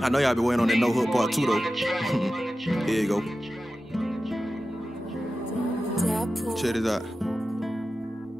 I know y'all be waiting on that no hook part two though. Here you go. Check this out.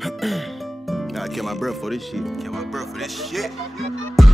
Gotta kill my breath for this shit. Kill my breath for this shit.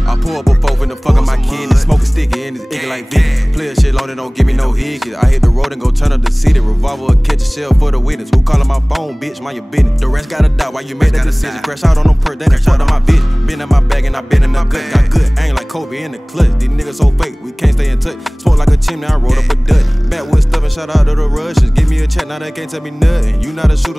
I pull up a four in the fuck of my kid. Smoking sticky and it's icky like Vic. Play a shit low, don't give me no hickeys. I hit the road and go turn up the city. Revolver, catch a shell for the witness. Who calling my phone, bitch? Mind your business. The rest gotta die while you make that decision. Crash out on them perk, then they fucked on my bitch. Been in my bag and I been in the gut. Got good, ain't Kobe in the clutch. These niggas so fake, we can't stay in touch. Smoke like a chimney, I rolled up a dud. Backwood stuff and shout out to the Russians. Give me a check, now they can't tell me nothing. You not a shooter,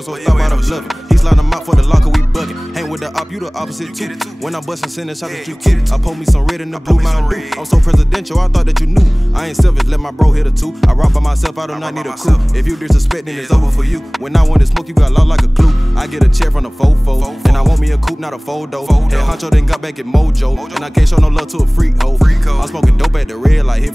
so stop out of bluffing. He's lining them out for the locker, we bugging. Hang with the op, you the opposite too. When I'm busting sending shots at you too. I pull me some red in the blue mountain dew. I'm so presidential, I thought that you knew. I ain't selfish, let my bro hit a two. I rock by myself, I do not need a crew. If you disrespecting, it's over for you. When I want to smoke, you got loud like a clue. I get a chair from the fofo, and I want me coupe, not a photo. Head honcho then got back at Mojo, and I can't show no love to a freak hoe. I'm smoking dope at the red light, hit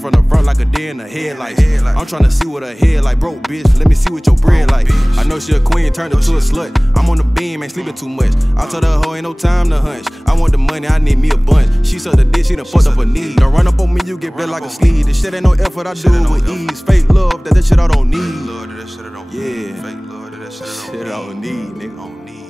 from the front like a deer in the headlights. I'm trying to see what her head like, broke bitch. Let me see what your bread like. I know she a queen, turned her to a slut. I'm on the beam, ain't sleeping too much. I told her hoe ain't no time to hunch. I want the money, I need me a bunch. She sucked the dick, she done fucked up her knee. Don't run up on me, you get red like a sneeze. This shit ain't no effort, I do it with ease. Fake love, that that shit I don't need. Lord, that shit I don't need. Yeah. Fake Lord, that shit I don't Shit I don't need, nigga.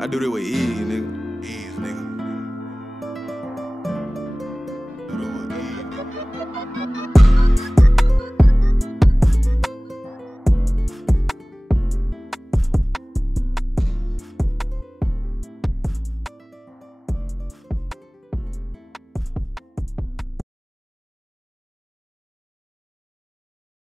I do that with ease, nigga. Ease, nigga.